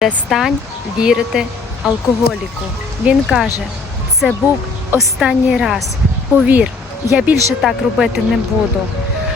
Перестань вірити алкоголіку. Він каже: це був останній раз. Повір, я більше так робити не буду.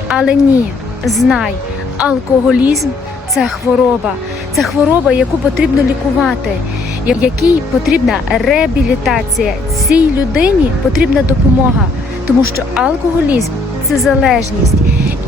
Але ні, знай, алкоголізм це хвороба, це хвороба, яку потрібно лікувати, якій потрібна реабілітація. Цій людині потрібна допомога, тому що алкоголізм це залежність.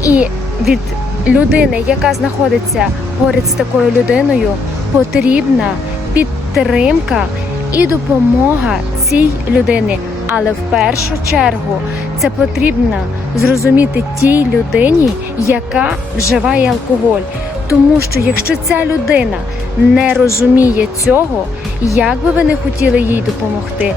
І від людини, яка знаходиться поряд з такою людиною, потрібна підтримка і допомога цій людині. Але в першу чергу це потрібно зрозуміти тій людині, яка вживає алкоголь. Тому що якщо ця людина не розуміє цього, як би ви не хотіли їй допомогти,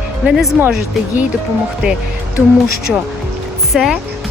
ви не зможете їй допомогти, тому що це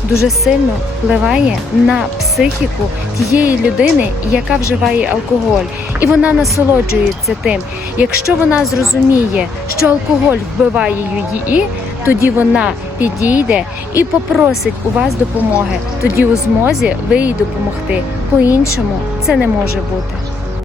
дуже сильно впливає на психіку тієї людини, яка вживає алкоголь, і вона насолоджується тим. Якщо вона зрозуміє, що алкоголь вбиває її, тоді вона підійде і попросить у вас допомоги. Тоді у змозі ви їй допомогти. По іншому це не може бути.